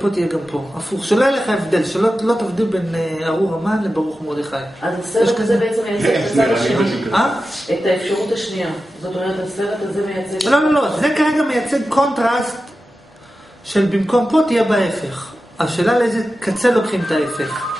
פה תהיה גם פה. הפוך, שלא יהיה לך הבדל, שלא לא תבדיל בין אה, ארור המן לברוך מרדכי. אז הסרט הזה בעצם מייצג את הצד השני. אה? את האפשרות השנייה. זאת אומרת, הסרט הזה מייצג... לא, לא, לא, זה כרגע מייצג קונטרסט של במקום פה תהיה בהפך. השאלה לאיזה קצה לוקחים את ההפך.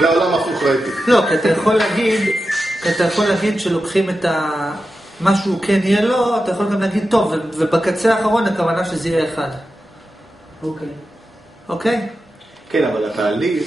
זה העולם הפוך ראיתי. לא, כי אתה יכול להגיד, כי אתה יכול להגיד שלוקחים את ה... מה שהוא כן יהיה לו, אתה יכול גם להגיד טוב, ובקצה האחרון הכוונה שזה יהיה אחד. אוקיי. אוקיי? כן, אבל התהליך,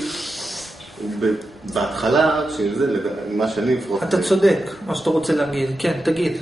בהתחלה, שזה, לד- מה שאני לפחות... אתה צודק, מה שאתה רוצה להגיד, כן, תגיד.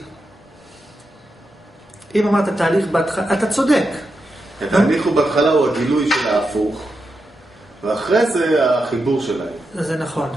אם אמרת תהליך בהתחלה, אתה צודק. התהליך הוא בהתחלה הוא הגילוי של ההפוך, ואחרי זה החיבור שלהם. זה נכון.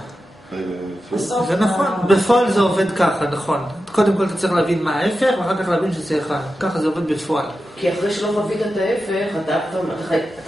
זה נכון, בפועל זה עובד ככה, נכון. קודם כל אתה צריך להבין מה ההפך, ואחר כך להבין שזה אחד. ככה זה עובד בפועל. כי אחרי שלא חווית את ההפך, אתה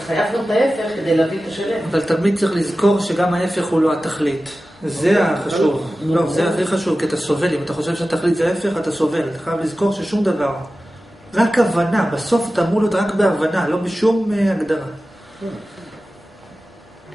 חייב גם את ההפך כדי להבין את השלם. אבל תמיד צריך לזכור שגם ההפך הוא לא התכלית. זה החשוב. לא, זה הכי חשוב, כי אתה סובל. אם אתה חושב שהתכלית זה ההפך, אתה סובל. אתה חייב לזכור ששום דבר. רק הבנה, בסוף אתה אמור להיות רק בהבנה, לא בשום אה, הגדרה.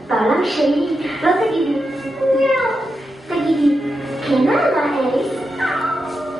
בעולם שלי לא תגידי מיאו,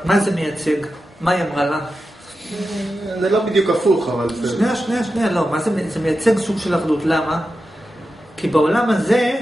מה זה מייצג? מה היא אמרה לה? זה לא בדיוק הפוך, אבל זה... שנייה, שנייה, שנייה, לא. מה זה, מי- זה מייצג סוג של אחדות. למה? כי בעולם הזה,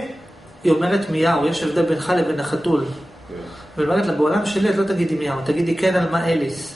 היא אומרת מיהו, יש הבדל בינך לבין החתול. והיא אומרת לה, בעולם שלי את לא תגידי מיהו, תגידי כן על מה אליס.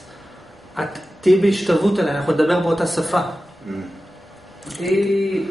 את תהיי בהשתלבות עליה, אנחנו נדבר באותה שפה. היא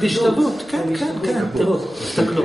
בהשתלבות, כן, כן, כן, תראו, תסתכלו.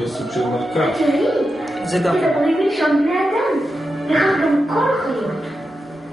זה גם... תדברי בלשון בני אדם, וכך גם כל החיות.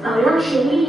בעולם שלי,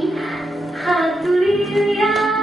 חתולים יגורו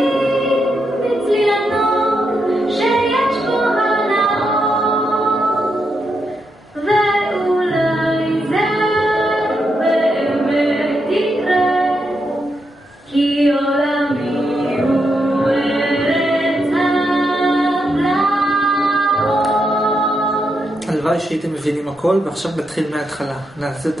שהייתם מבינים הכל, ועכשיו נתחיל מההתחלה. נעשה את.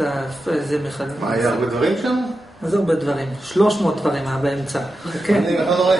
זה מחדש. מה, היה הרבה דברים שם? מה זה הרבה דברים? 300 דברים היה באמצע. כן. אני לא רואה.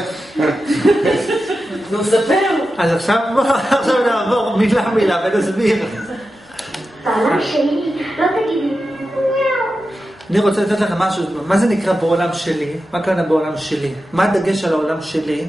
נו, ספר. אז עכשיו בוא, עכשיו נעבור מילה מילה ונסביר. לא. אני רוצה לתת לכם משהו, מה זה נקרא בעולם שלי? מה כאן בעולם שלי? מה הדגש על העולם שלי?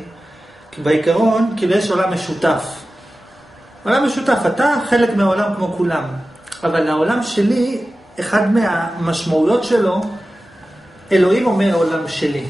כי בעיקרון, כאילו יש עולם משותף. עולם משותף, אתה חלק מהעולם כמו כולם. אבל העולם שלי, אחד מהמשמעויות שלו, אלוהים אומר עולם שלי.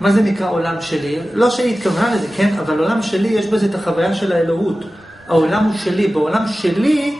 מה זה נקרא עולם שלי? לא שהיא התכוונה לזה, כן? אבל עולם שלי, יש בזה את החוויה של האלוהות. העולם הוא שלי. בעולם שלי,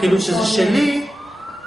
כאילו שזה שלי,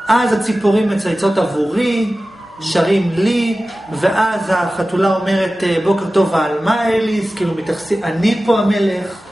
אז הציפורים מצייצות עבורי, שרים לי, ואז החתולה אומרת בוקר טוב על מה אליס, כאילו מתייחסים, אני פה המלך.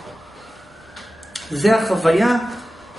זה החוויה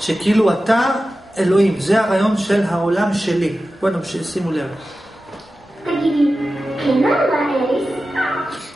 שכאילו אתה אלוהים, זה הרעיון של העולם שלי. בואו נמשיך, שימו לב.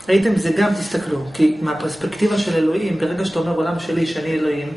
ראיתם? זה גם, תסתכלו, כי מהפרספקטיבה של אלוהים, ברגע שאתה אומר עולם שלי, שאני אלוהים,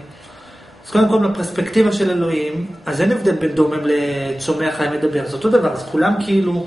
אז קודם כל מהפרספקטיבה של אלוהים, אז אין הבדל בין דומם לצומח חי מדבר, זה אותו דבר, אז כולם כאילו...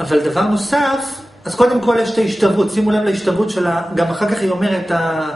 אבל דבר נוסף, אז קודם כל יש את ההשתוות, שימו לב להשתוות שלה, גם אחר כך היא אומרת, ה-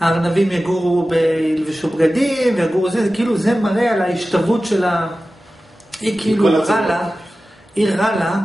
הארנבים יגורו, ב- ילבשו בגדים, ויגורו זה, זה כאילו זה מראה על ההשתוות של ה... היא כאילו רע. לה, היא רע לה,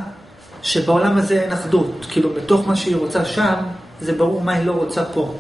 שבעולם הזה אין אחדות. כאילו, בתוך מה שהיא רוצה שם, זה ברור מה היא לא רוצה פה.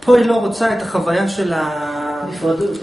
פה היא לא רוצה את החוויה של, ה...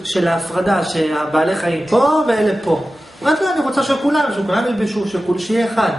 של ההפרדה, שהבעלי חיים פה ואלה פה. אומרת לא, אני רוצה שכולם, שכולם ילבשו, שכול, שיהיה אחד.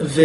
ו...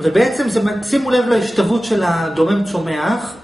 ובעצם זה, שימו לב להשתוות של הדומם צומח,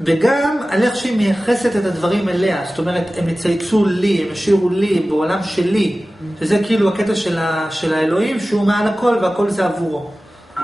וגם על איך שהיא מייחסת את הדברים אליה. זאת אומרת, הם יצייצו לי, הם ישירו לי, בעולם שלי. שזה כאילו הקטע של, ה... של האלוהים, שהוא מעל הכל והכל זה עבורו. את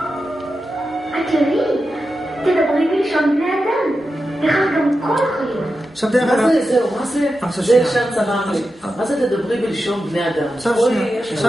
תראי, תדברי בלשון בני אדם. וכך גם כל החיות. עכשיו דרך מה אגב, זה, זהו, מה זה, זה. ישר צרם לי. מה זה תדברי בלשון בני אדם? עכשיו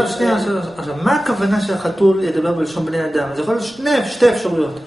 שנייה, יש עכשיו מה הכוונה שהחתול ידבר בלשון בני אדם? זה יכול להיות שתי אפשרויות.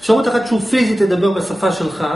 אפשרות אחת שהוא פיזית ידבר בשפה שלך,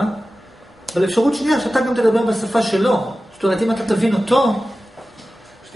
אבל אפשרות שנייה שאתה גם תדבר בשפה שלו. זאת אומרת, אם אתה תבין אותו,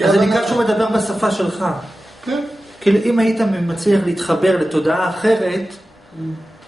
אז זה נקרא שהוא מדבר בשפה שלך. כן. כאילו, אם היית מצליח להתחבר לתודעה אחרת,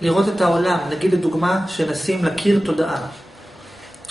לראות את העולם, נגיד לדוגמה, שנשים לקיר תודעה.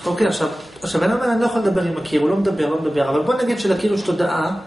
אוקיי, עכשיו, עכשיו, אני לא יכול לדבר עם הקיר, הוא לא מדבר, לא מדבר, אבל בוא נגיד שלקיר יש תודעה,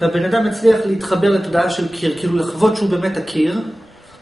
והבן אדם מצליח להתחבר לתודעה של קיר, כאילו לחוות שהוא באמת הקיר,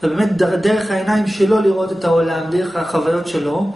ובאמת דרך העיניים שלו לראות את העולם, דרך החוויות שלו,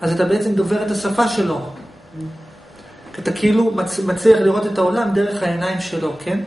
אז אתה בעצם דובר את השפה שלו. אתה כאילו מצ- מצליח לראות את העולם דרך העיניים שלו, כן?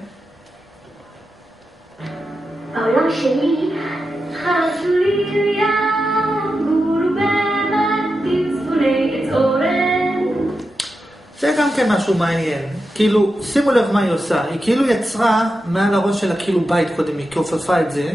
העולם שלי זה גם כן משהו מעניין. כאילו, שימו לב מה היא עושה. היא כאילו יצרה מעל הראש שלה כאילו בית קודם, היא כופפה את זה.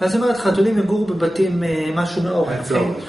ואז היא אומרת, חתולים יגורו בבתים אה, משהו מאורן. זהו. אוקיי?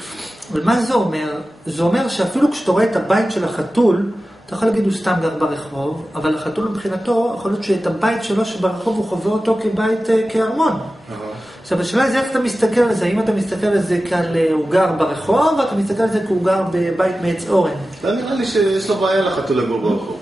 אבל מה זה אומר? זה אומר שאפילו כשאתה רואה את הבית של החתול, אתה יכול להגיד הוא סתם גר ברחוב, אבל החתול מבחינתו, יכול להיות שאת הבית שלו שברחוב הוא חווה אותו כבית, אה, כארמון. נכון. עכשיו, השאלה היא איך אתה מסתכל על זה, האם אתה מסתכל על זה כעל אה, הוא גר ברחוב, או אתה מסתכל על זה כי הוא גר בבית מעץ אורן. לא נראה לי שיש לו בעיה לחתול לגור ברחוב.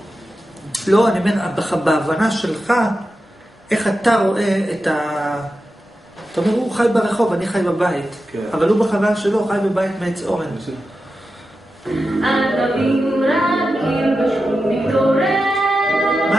לא, אני אומר, בהבנה שלך, איך אתה רואה את ה... אתה אומר, הוא חי ברחוב, אני חי בבית. כן. אבל הוא בחוויה שלו חי בבית מעץ אורן. ענבים רכים בשום מקטורן.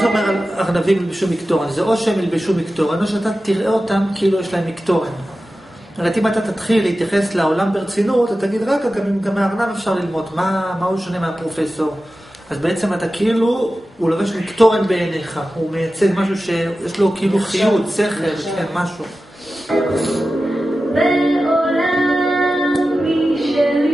מה זה אומר על ארנבים ילבשו מקטורן? זה או שהם ילבשו מקטורן, או שאתה תראה אותם כאילו יש להם מקטורן. זאת אם אתה תתחיל להתייחס לעולם ברצינות, אתה תגיד, רגע, גם, גם מהארנב אפשר ללמוד, מה, מה הוא שונה מהפרופסור? אז בעצם אתה כאילו, הוא לובש מקטורן בעיניך, הוא מייצג משהו שיש לו כאילו חיות, שכל, כן, משהו.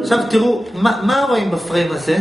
עכשיו תראו, מה, מה רואים בפריים הזה?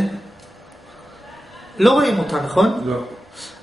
לא רואים אותה, נכון? לא.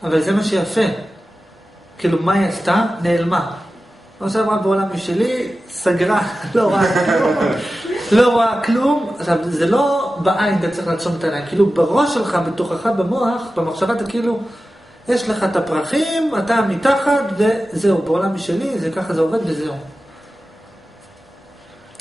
אבל זה מה שיפה. כאילו, מה היא עשתה? נעלמה. לא שעברה בעולם משלי, סגרה, לא רואה כלום. לא רואה כלום. עכשיו, זה לא בעין אתה צריך לעצום את העיניים, כאילו בראש שלך, בתוכך, במוח, במחשבה אתה כאילו, יש לך את הפרחים, אתה מתחת, וזהו, בעולם משלי, זה ככה זה עובד וזהו.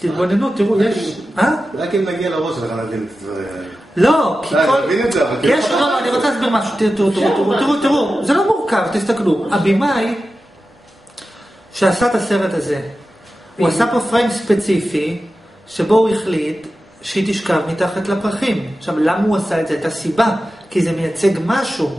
תתבוננו, תראו, יש... אה? רק אם נגיע לראש שלך נבין את הדברים האלה. לא, כי כל... את יש, כאילו- לא, לא, אני רוצה להסביר משהו, תראו, תראו, תראו, תראו, זה לא מורכב, תסתכלו. הבמאי שעשה את הסרט הזה, הוא עשה פה פריים ספציפי, שבו הוא החליט שהיא תשכב מתחת לפרחים. עכשיו, למה הוא עשה את זה? הייתה סיבה, כי זה מייצג משהו.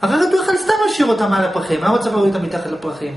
אחרת הוא יכול סתם להשאיר אותה מעל הפרחים, מה הוא צריך להוריד אותה מתחת לפרחים?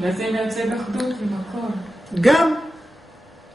אולי זה מייצג אחדות עם הכל. גם,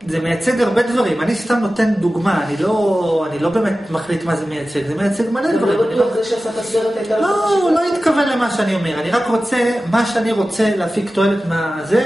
זה מייצג הרבה דברים. אני סתם נותן דוגמה, אני לא, אני לא באמת מחליט מה זה מייצג, זה מייצג מלא דברים. לא אני בטוח זה שעשה את הסרט הייתה לא. הוא לא התכוון למה שאני אומר, אני רק רוצה, מה שאני רוצה להפיק תועלת מהזה,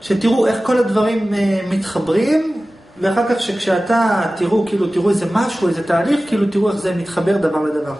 שתראו איך כל הדברים אה, מתחברים, ואחר כך שכשאתה תראו, כאילו, תראו איזה משהו, איזה תהליך, כאילו, תראו איך זה מתחבר דבר לדבר.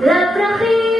לפרחים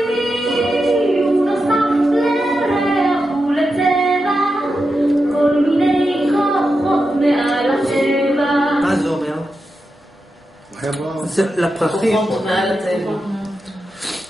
לפרחים, הטבע.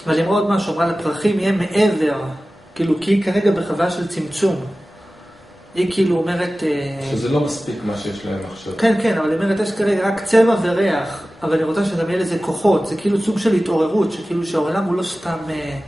אבל היא אמרה עוד משהו, אמרה לפרחים יהיה מעבר, כאילו, כי היא כרגע בחוויה של צמצום. היא כאילו אומרת... אה, שזה לא מספיק מה שיש להם עכשיו. כן, כן, אבל היא אומרת, יש כרגע רק צבע וריח, אבל אני רוצה שגם יהיה לזה כוחות, זה כאילו סוג של התעוררות, שכאילו שהעולם הוא לא סתם... אה,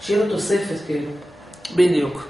שיהיה לו תוספת כאילו. בדיוק.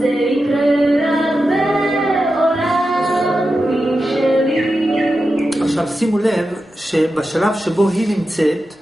זה יקרה עכשיו שימו לב שבשלב שבו היא נמצאת,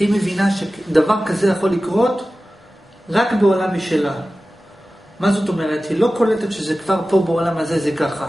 היא מבינה שדבר כזה יכול לקרות רק בעולם משלה. מה זאת אומרת? היא לא קולטת שזה כבר פה בעולם הזה זה ככה.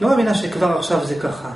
לא מאמינה שכבר עכשיו זה ככה.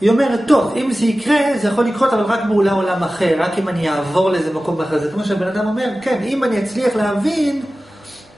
היא אומרת, טוב, אם זה יקרה, זה יכול לקרות, אבל רק באולי עולם אחר, רק אם אני אעבור לאיזה מקום אחר. זה כמו שהבן אדם אומר, כן, אם אני אצליח להבין,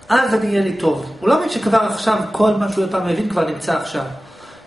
אז אני יהיה לי טוב. הוא לא מבין שכבר עכשיו, כל מה שהוא פעם מבין כבר נמצא עכשיו.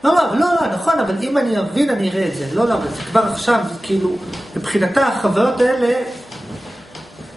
לא, לא, לא, לא, נכון, אבל אם אני אבין, אני אראה את זה. לא, לא, אבל זה כבר עכשיו, כאילו, מבחינתה החוויות האלה,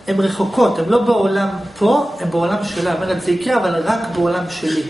הן רחוקות, הן לא בעולם פה, הן בעולם שלה. אומרת, זה יקרה, אבל רק בעולם שלי.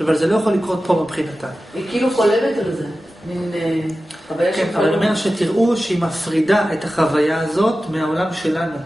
אבל זה לא יכול לקרות פה מבחינתה. היא כאילו חולמת על זה. מין אה, חוויה כן, אבל אני. אומר שתראו שהיא מפרידה את החוויה הזאת מהעולם שלנו.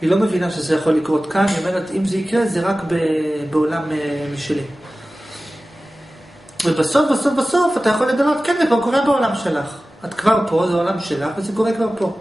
היא לא מבינה שזה יכול לקרות כאן, היא אומרת, אם זה יקרה, זה רק בעולם אה, משלי. ובסוף, בסוף, בסוף, אתה יכול לגלות, כן, זה כבר קורה בעולם שלך. את כבר פה, זה העולם שלך, וזה קורה כבר פה.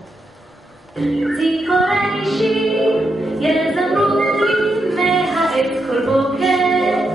ציפורן אישי, יזמרו לי מהעץ כל בוקר,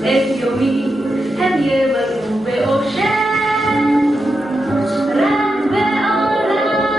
את יומי הם יבלו באושר, רק בעולם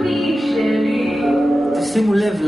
משלי. שימו לב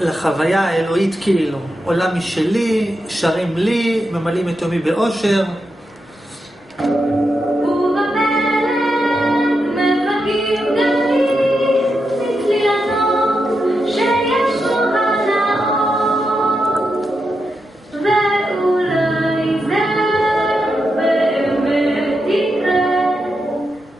לחוויה האלוהית כאילו. עולם משלי, שרים לי, ממלאים את יומי באושר.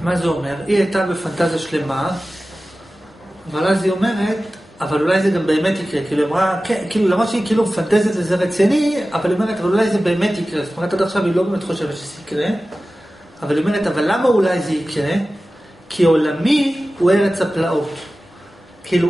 מה זה אומר? היא הייתה בפנטזיה שלמה, אבל אז היא אומרת, אבל אולי זה גם באמת יקרה. כאילו, היא אמרה, כן, כאילו, למרות שהיא כאילו מפנטזת וזה רציני, אבל היא אומרת, אבל אולי זה באמת יקרה. זאת אומרת, עד עכשיו היא לא באמת חושבת שזה יקרה, אבל היא אומרת, אבל למה אולי זה יקרה? כי עולמי הוא ארץ הפלאות. כאילו,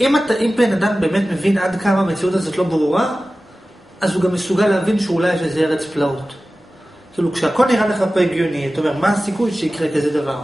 אם, אתה, אם בן אדם באמת מבין עד כמה המציאות הזאת לא ברורה, אז הוא גם מסוגל להבין שאולי יש איזה ארץ פלאות. כאילו, כשהכל נראה לך פה הגיוני, אתה אומר, מה הסיכוי שיקרה כזה דבר?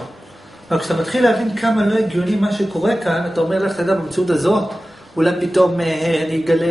אבל כשאתה מתחיל להבין כמה לא הגיוני מה שקורה כאן, אתה אומר לך, אתה יודע, במציאות הזאת, אולי פתאום אה, אני אגלה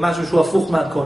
משהו שהוא הפוך מהכל.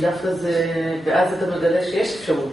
דווקא זה, ואז אתה מגלה שיש אפשרות.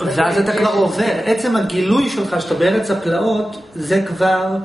ואז אתה כבר עובר. עצם הגילוי שלך שאתה בארץ הפלאות, זה כבר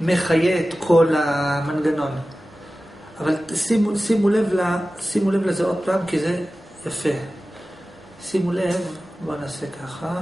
מחיה את כל המנגנון. אבל שימו, שימו, לב, ל, שימו לב לזה עוד פעם, כי זה יפה. שימו לב, בואו נעשה ככה.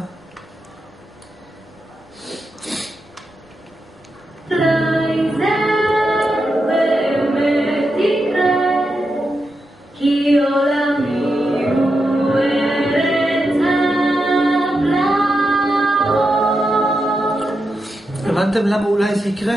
הבנתם למה אולי זה יקרה?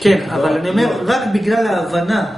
כן, אבל אני אומר, רק בגלל ההבנה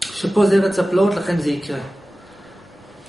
שפה זה ארץ הפלאות, לכן זה יקרה.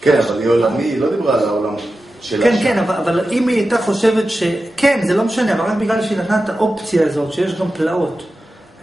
כן, אבל היא עולמי, היא לא דיברה על העולם שלה. כן. כן, אבל, אבל אם היא הייתה חושבת ש... כן, זה לא משנה, אבל רק בגלל שהיא נתנה את האופציה הזאת, שיש גם פלאות.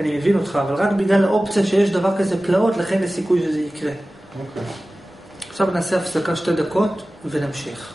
אני מבין אותך, אבל רק בגלל האופציה שיש דבר כזה פלאות, לכן יש סיכוי שזה יקרה. אוקיי. עכשיו נעשה הפסקה שתי דקות ונמשיך.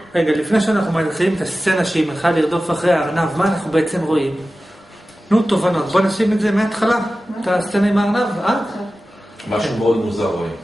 רגע, לפני שאנחנו מתחילים את הסצנה שהיא מתחילה לרדוף אחרי הארנב, מה אנחנו בעצם רואים? נו, תובנות. בוא נשים את זה מההתחלה, את הסצנה עם הארנב, אה? משהו מאוד מוזר רואים.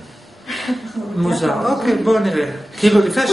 מוזר. אוקיי, בואו נראה. כאילו, לפני את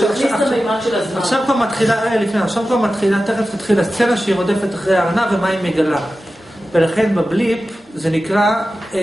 עכשיו- כבר מתחילה, אה, לפני, עכשיו כבר מתחילה, תכף תתחיל הסצנה שהיא רודפת אחרי הארנב ומה היא מגלה. ולכן בבליפ זה נקרא, אה,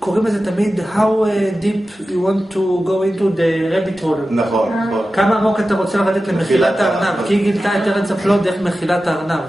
קוראים לזה תמיד How אה, deep you want to go into the rabbit hole. נכון, נכון. כמה עמוק אתה רוצה לרדת למחילת מחילת הארנב. כי היא גילתה את ארץ הפלאות דרך מחילת הארנב.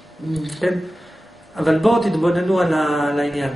כן? אבל בואו תתבוננו על העניין.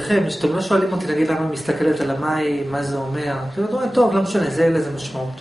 עליכם, שאתם לא שואלים אותי, נגיד, למה מסתכלת על המים, מה זה אומר. כאילו, אתה אומר, טוב, לא משנה, זה אין לזה משמעות.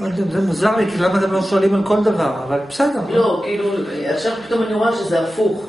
לא זה מוזר לי, כי למה אתם לא שואלים על כל דבר, אבל בסדר. לא, כאילו, עכשיו פתאום אני רואה שזה הפוך.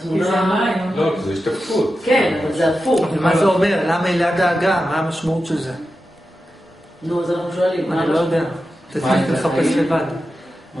כי זה התמונה... המים. לא, כי זה השתקפות. כן, אבל זה הפוך. אבל מה זה אומר? למה היא ליד האגם? מה המשמעות של זה? נו, אז אנחנו שואלים. אני לא יודע. תצטרך זה לחפש? לבד.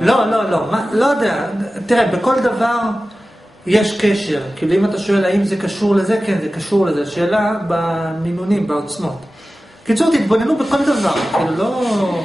לא, לא, לא, לא יודע. תראה, בכל דבר יש קשר. כאילו אם אתה שואל האם זה קשור לזה, כן, זה קשור לזה. שאלה במינונים, בעוצמות. קיצור, תתבוננו בכל דבר. כאילו לא...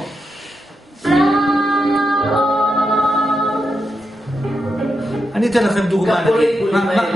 אני אתן לכם דוגמה, נגיד.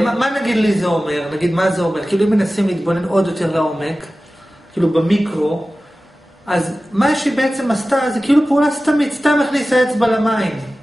מה נגיד לי זה אומר? נגיד, מה זה אומר? כאילו אם מנסים להתבונן עוד יותר לעומק, כאילו במיקרו, אז מה שהיא בעצם עשתה זה כאילו פעולה סתמית, סתם הכניסה אצבע למים.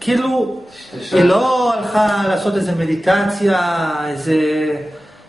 כאילו, היא לא הלכה לעשות איזה מדיטציה, איזה...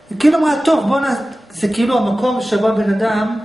היא כאילו אמרה, טוב, בוא נ... זה כאילו המקום שבו הבן אדם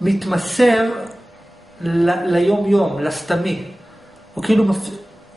מתמסר ל... ליום-יום, לסתמי. הוא כאילו.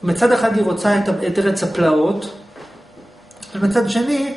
מצד אחד היא רוצה את, ארץ הפלאות, ומצד שני,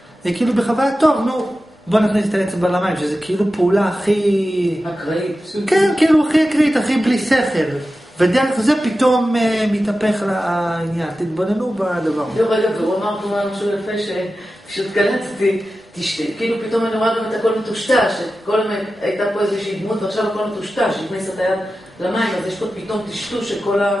היא כאילו בחוויה, טוב, נו, בוא נכניס את האצבע למים, שזה כאילו פעולה הכי... אקראית. כן, כאילו הכי אקרית, הכי בלי שכל. ודרך זה פתאום אה, מתהפך לה העניין. תתבוננו בדבר. זהו רגע, והוא אמר פה משהו יפה שפשוט קלטתי, תשתה, כאילו פתאום אני רואה גם את הכל מטושטש, הזמן הייתה פה איזושהי דמות ועכשיו הכל מטושטש, הכניסה את היד למים, אז יש פה פתאום טשטוש של כל ה...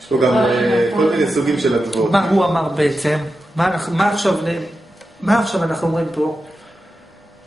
יש פה גם אה, כל מיני סוגים של אדוות. מה הוא אמר בעצם? מה עכשיו אנחנו אומרים פה?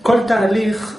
כל תהליך,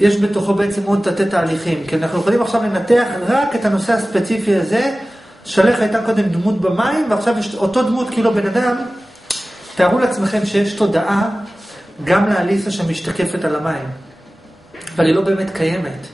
יש בתוכו בעצם עוד תתי תהליכים. כי אנחנו יכולים עכשיו לנתח רק את הנושא הספציפי הזה, שלך הייתה קודם דמות במים, ועכשיו יש אותו דמות כאילו בן אדם. תארו לעצמכם שיש תודעה גם לאליסה שמשתקפת על המים, אבל היא לא באמת קיימת.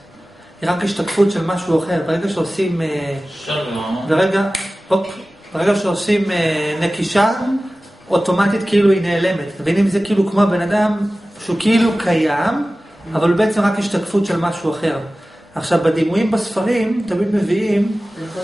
היא רק השתקפות של משהו אחר. ברגע שעושים... אה, שלום. ברגע, הופ, ברגע שעושים אה, נקישה, אוטומטית כאילו היא נעלמת. אם זה כאילו כמו הבן אדם שהוא כאילו קיים, אבל הוא בעצם רק השתקפות של משהו אחר. עכשיו, בדימויים בספרים תמיד מביאים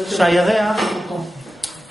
שהירח,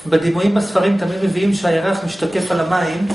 בדימויים בספרים תמיד מביאים שהירח משתקף על המים,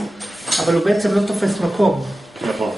אבל הוא בעצם לא תופס מקום. נכון.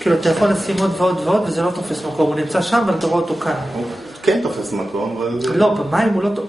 כאילו, אתה יכול לשים עוד ועוד ועוד וזה לא תופס מקום, הוא נמצא שם אבל אתה רואה אותו כאן. הוא כן תופס מקום, אבל. לא, במים הוא לא תופס.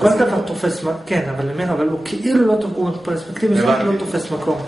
כל דבר מקום. תופס, מ- כן, אבל אומר, אבל הוא כאילו לא תופס, הוא פרספקטיבה. לא תופס מקום.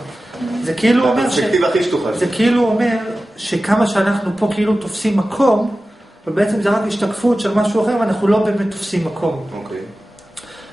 זה כאילו אומר ש... זה כאילו אומר שכמה שאנחנו פה כאילו תופסים מקום, אבל בעצם זה רק השתקפות של משהו אחר ואנחנו לא באמת תופסים מקום. אוקיי.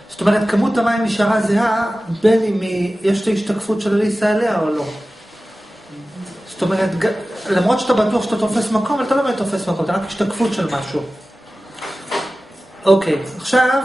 זאת אומרת, כמות המים נשארה זהה, בין אם יש את ההשתקפות של אליסה עליה או לא. זאת אומרת, למרות שאתה בטוח שאתה תופס מקום, אתה לא באמת תופס מקום, אתה רק השתקפות של משהו. אוקיי, עכשיו,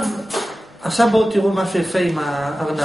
עכשיו בואו תראו משהו יפה עם הארנב.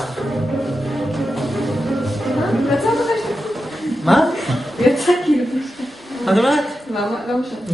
השתתפות. מה? את אומרת? לא.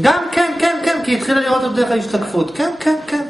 גם כן, כן, כן, כי היא התחילה לראות את דרך ההשתקפות. כן, כן, כן.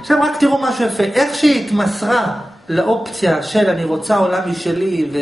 עכשיו רק תראו משהו יפה, איך שהיא התמסרה לאופציה של אני רוצה עולם משלי ו...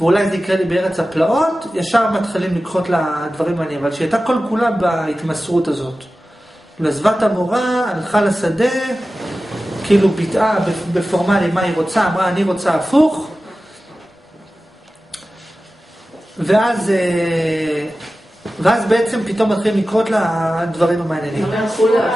ואולי זה יקרה לי בארץ הפלאות, ישר מתחילים לקחות לה דברים מעניינים, אבל שהיא הייתה כל כולה בהתמסרות הזאת. עזבה את המורה, הלכה לשדה, כאילו ביטאה בפורמלי מה היא רוצה, אמרה אני רוצה הפוך, ואז, אה, ואז בעצם פתאום מתחילים לקרות לה דברים המעניינים.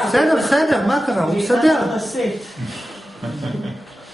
בסדר, בסדר, מה קרה? הוא מסדר.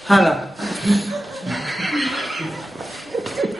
הלאה.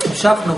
המשכנו.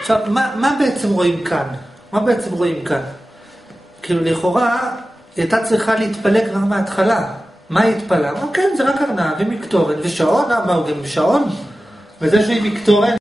עכשיו, מה, מה בעצם רואים כאן? מה בעצם רואים כאן? כאילו, לכאורה, היא הייתה צריכה להתפלג כבר מההתחלה. מה היא התפלאה? כן, זה רק ארנב עם מקטורן ושעון, הוא גם שעון? וזה שהוא עם מקטורן